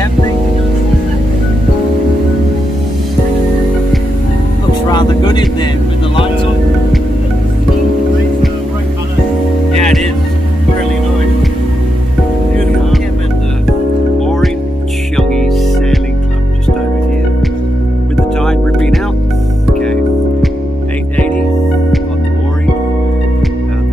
happening. Looks rather good in there with the lights on. Yeah, it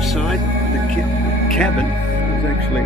inside, the, ca- the cabin is actually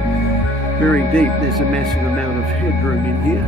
very deep. There's a massive amount of headroom in here.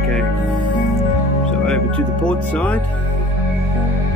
Okay. So over to the port side.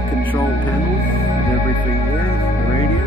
Control panel and everything there. Radio.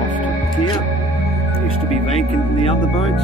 Off to here. Used to be vacant in the other boats.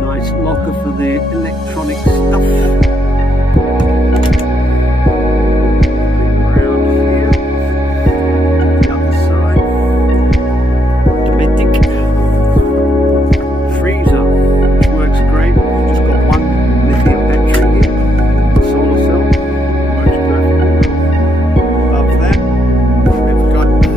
Nice locker for the electronic stuff.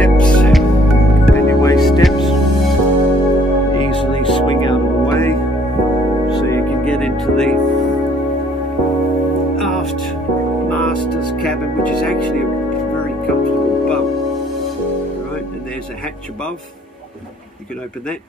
Steps, anyway steps, easily swing out of the way so you can get into the aft master's cabin, which is actually a very comfortable bunk. Right, and there's a hatch above. You can open that.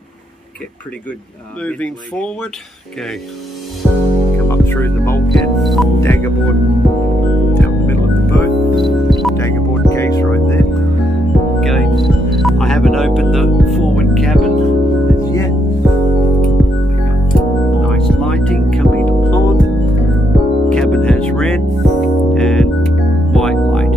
Get pretty good. Uh, Moving ventilation. forward, okay. Come up through the bulkhead, dagger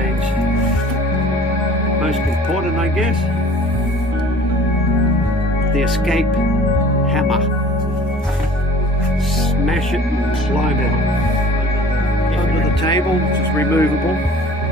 contains, most important, I guess, the escape hammer. Smash it and climb out. Under the table, which is removable,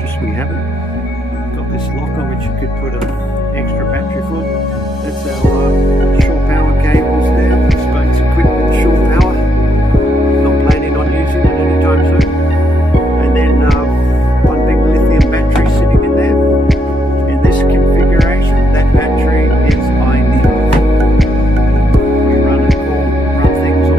just we have it got this locker which you could put an extra battery for. That's our uh, shore power